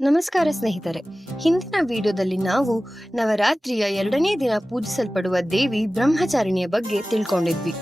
ನಮಸ್ಕಾರ ಸ್ನೇಹಿತರೆ. ಹಿಂದಿನ ವಿಡಿಯೋದಲ್ಲಿ ನಾವು ನವರಾತ್ರಿಯ ಎರಡನೇ ದಿನ ಪೂಜಿಸಲ್ಪಡುವ ದೇವಿ ಬ್ರಹ್ಮಚಾರಿಣಿಯ ಬಗ್ಗೆ ತಿಳ್ಕೊಂಡಿದ್ವಿ.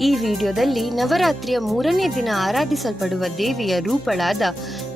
ಈ ವಿಡಿಯೋದಲ್ಲಿ ನವರಾತ್ರಿಯ ಮೂರನೇ ದಿನ ಆರಾಧಿಸಲ್ಪಡುವ ದೇವಿಯ ರೂಪಳಾದ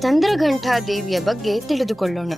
ಚಂದ್ರಘಂಟಾ ದೇವಿಯ ಬಗ್ಗೆ ತಿಳಿದುಕೊಳ್ಳೋಣ.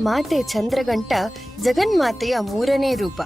ಮಾತೆ ಚಂದ್ರಘಂಟ ಜಗನ್ಮಾತೆಯ ಮೂರನೇ ರೂಪ.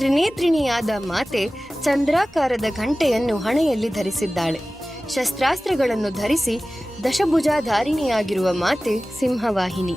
ತ್ರಿನೇತ್ರಿಣಿಯಾದ ಮಾತೆ ಚಂದ್ರಾಕಾರದ ಘಂಟೆಯನ್ನು ಹಣೆಯಲ್ಲಿ ಧರಿಸಿದ್ದಾಳೆ. ಶಸ್ತ್ರಾಸ್ತ್ರಗಳನ್ನು ಧರಿಸಿ ದಶಭುಜಾಧಾರಿಣಿಯಾಗಿರುವ ಮಾತೆ ಸಿಂಹವಾಹಿನಿ.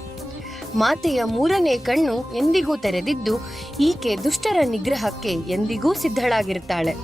ಮಾತೆಯ ಮೂರನೇ ಕಣ್ಣು ಎಂದಿಗೂ ತೆರೆದಿದ್ದು ಈಕೆ ದುಷ್ಟರ ನಿಗ್ರಹಕ್ಕೆ ಎಂದಿಗೂ ಸಿದ್ಧಳಾಗಿರುತ್ತಾಳೆ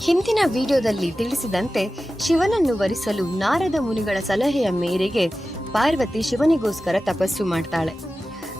ಹಿಂದಿನ ವಿಡಿಯೋದಲ್ಲಿ ತಿಳಿಸಿದಂತೆ ಶಿವನನ್ನು ವರಿಸಲು ನಾರದ ಮುನಿಗಳ ಸಲಹೆಯ ಮೇರೆಗೆ ಪಾರ್ವತಿ ಶಿವನಿಗೋಸ್ಕರ ತಪಸ್ಸು ಮಾಡ್ತಾಳೆ.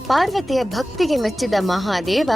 ಪಾರ್ವತಿಯ ಭಕ್ತಿಗೆ ಮೆಚ್ಚಿದ ಮಹಾದೇವ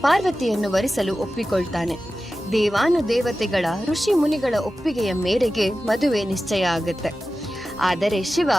ಪಾರ್ವತಿಯನ್ನು ವರಿಸಲು ಒಪ್ಪಿಕೊಳ್ತಾನೆ. ದೇವಾನು ದೇವತೆಗಳ ಋಷಿ ಮುನಿಗಳ ಒಪ್ಪಿಗೆಯ ಮೇರೆಗೆ ಮದುವೆ ನಿಶ್ಚಯ ಆಗುತ್ತೆ. ಆದರೆ ಶಿವ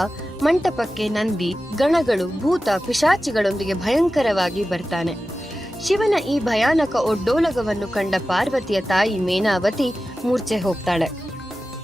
ಮಂಟಪಕ್ಕೆ ನಂದಿ, ಗಣಗಳು, ಭೂತ, ಪಿಶಾಚಿಗಳೊಂದಿಗೆ ಭಯಂಕರವಾಗಿ ಬರ್ತಾನೆ. ಶಿವನ ಈ ಭಯಾನಕ ಒಡ್ಡೋಲಗವನ್ನು ಕಂಡ ಪಾರ್ವತಿಯ ತಾಯಿ ಮೇನಾವತಿ ಮೂರ್ಛೆ ಹೋಗ್ತಾಳೆ.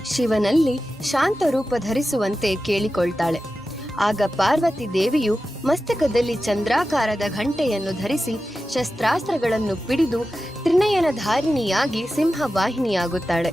ಶಿವನಲ್ಲಿ ಶಾಂತ ರೂಪ ಧರಿಸುವಂತೆ ಕೇಳಿಕೊಳ್ತಾಳೆ. ಆಗ ಪಾರ್ವತಿ ದೇವಿಯು ಮಸ್ತಕದಲ್ಲಿ ಚಂದ್ರಾಕಾರದ ಘಂಟೆಯನ್ನು ಧರಿಸಿ ಶಸ್ತ್ರಾಸ್ತ್ರಗಳನ್ನು ಪಿಡಿದು ತ್ರಿನಯನ ಧಾರಿಣಿಯಾಗಿ ಸಿಂಹವಾಹಿನಿಯಾಗುತ್ತಾಳೆ.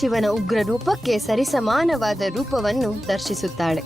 ಶಿವನ ಉಗ್ರ ರೂಪಕ್ಕೆ ಸರಿಸಮಾನವಾದ ರೂಪವನ್ನು ದರ್ಶಿಸುತ್ತಾಳೆ.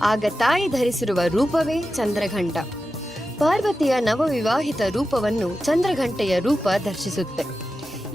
ಆಗ ತಾಯಿ ಧರಿಸಿರುವ ರೂಪವೇ ಚಂದ್ರಘಂಟ. ಪಾರ್ವತಿಯ ನವವಿವಾಹಿತ ರೂಪವನ್ನು ಚಂದ್ರಘಂಟೆಯ ರೂಪ ದರ್ಶಿಸುತ್ತೆ.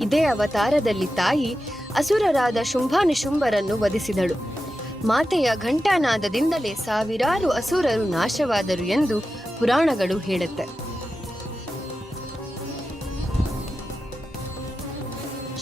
ಇದೇ ಅವತಾರದಲ್ಲಿ ತಾಯಿ ಅಸುರರಾದ ಶುಂಭಾನಿಶುಂಭರನ್ನು ವಧಿಸಿದಳು. ಮಾತೆಯ ಘಂಟಾನಾದದಿಂದಲೇ ಸಾವಿರಾರು ಅಸುರರು ನಾಶವಾದರು ಎಂದು ಪುರಾಣಗಳು ಹೇಳುತ್ತೆ.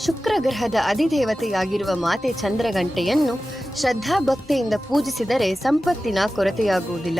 ಶುಕ್ರ ಗ್ರಹದ ಅಧಿದೇವತೆಯಾಗಿರುವ ಮಾತೆ ಚಂದ್ರಗಂಟೆಯನ್ನು ಶ್ರದ್ಧಾ ಭಕ್ತಿಯಿಂದ ಪೂಜಿಸಿದರೆ ಸಂಪತ್ತಿನ ಕೊರತೆಯಾಗುವುದಿಲ್ಲ.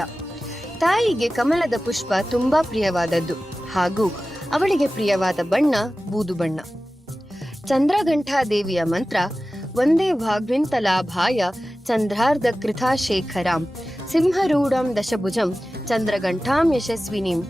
ತಾಯಿಗೆ ಕಮಲದ ಪುಷ್ಪ ತುಂಬಾ ಪ್ರಿಯವಾದದ್ದು ಹಾಗೂ ಅವಳಿಗೆ ಪ್ರಿಯವಾದ ಬಣ್ಣ ಬೂದು ಬಣ್ಣ. ಚಂದ್ರಘಂಟಾ ದೇವಿಯ ಮಂತ್ರ ಒಂದೇ ಭಾಗ್ವಿಂತಲಾಭಾಯ ಚಂದ್ರಾರ್ಧ ಕೃತಾಶೇಖರಾಂ ಸಿಂಹರೂಢಂ ದಶಭುಜಂ ಚಂದ್ರಘಂಟಾಂ ಯಶಸ್ವಿನಿಂ.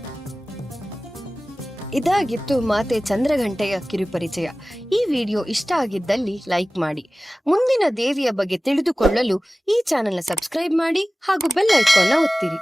ಇದಾಗಿತ್ತು ಮಾತೆ ಚಂದ್ರಘಂಟೆಯ ಕಿರುಪರಿಚಯ. ಈ ವಿಡಿಯೋ ಇಷ್ಟ ಆಗಿದ್ದಲ್ಲಿ ಲೈಕ್ ಮಾಡಿ. ಮುಂದಿನ ದೇವಿಯ ಬಗ್ಗೆ ತಿಳಿದುಕೊಳ್ಳಲು ಈ ಚಾನೆಲ್ನ ಸಬ್ಸ್ಕ್ರೈಬ್ ಮಾಡಿ ಹಾಗೂ ಬೆಲ್ ಐಕಾನ್ನ ಒತ್ತಿರಿ.